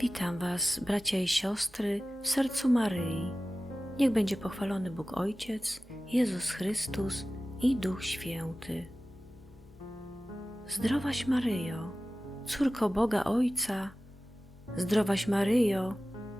Witam Was, bracia i siostry, w sercu Maryi. Niech będzie pochwalony Bóg Ojciec, Jezus Chrystus i Duch Święty. Zdrowaś Maryjo, córko Boga Ojca, zdrowaś Maryjo,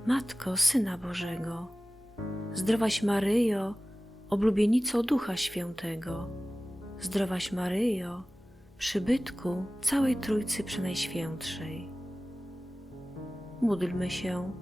Matko Syna Bożego, zdrowaś Maryjo, oblubienico Ducha Świętego, zdrowaś Maryjo, przybytku całej Trójcy Przenajświętszej. Módlmy się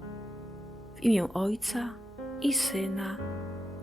w imię Ojca i Syna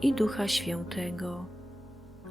i Ducha Świętego.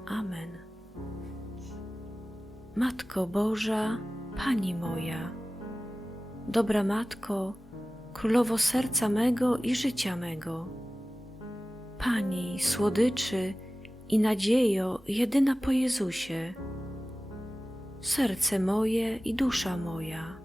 Amen. Matko Boża, Pani moja, dobra Matko, Królowo serca mego i życia mego, Pani słodyczy i nadziejo jedyna po Jezusie, serce moje i dusza moja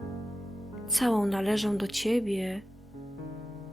całą należą do Ciebie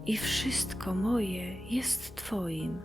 i wszystko moje jest Twoim.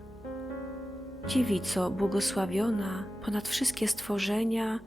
Dziewico błogosławiona ponad wszystkie stworzenia,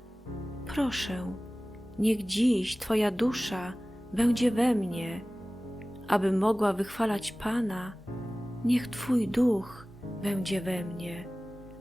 proszę, niech dziś Twoja dusza będzie we mnie, aby mogła wychwalać Pana, niech Twój duch będzie we mnie,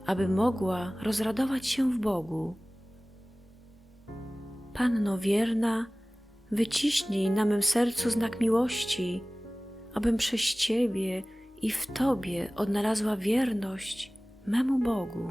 aby mogła rozradować się w Bogu. Panno wierna, wyciśnij na mym sercu znak miłości, abym przez Ciebie i w Tobie odnalazła wierność memu Bogu.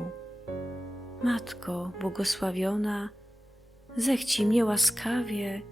Matko błogosławiona, zechci mnie łaskawie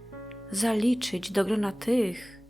zaliczyć do grona tych,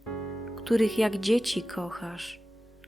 których jak dzieci kochasz,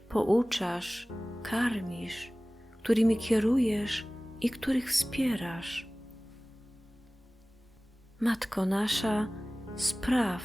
pouczasz, karmisz, którymi kierujesz i których wspierasz. Matko nasza, spraw,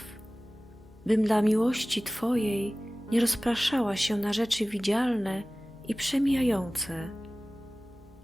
bym dla miłości Twojej nie rozpraszała się na rzeczy widzialne i przemijające,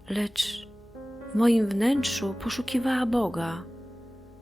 lecz w moim wnętrzu poszukiwała Boga,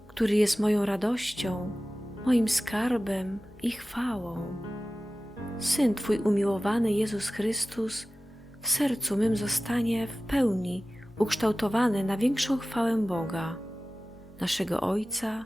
który jest moją radością, moim skarbem i chwałą. Syn Twój umiłowany Jezus Chrystus w sercu mym zostanie w pełni ukształtowany na większą chwałę Boga, naszego Ojca,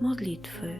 modlitwy.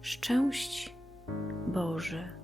Szczęść Boże.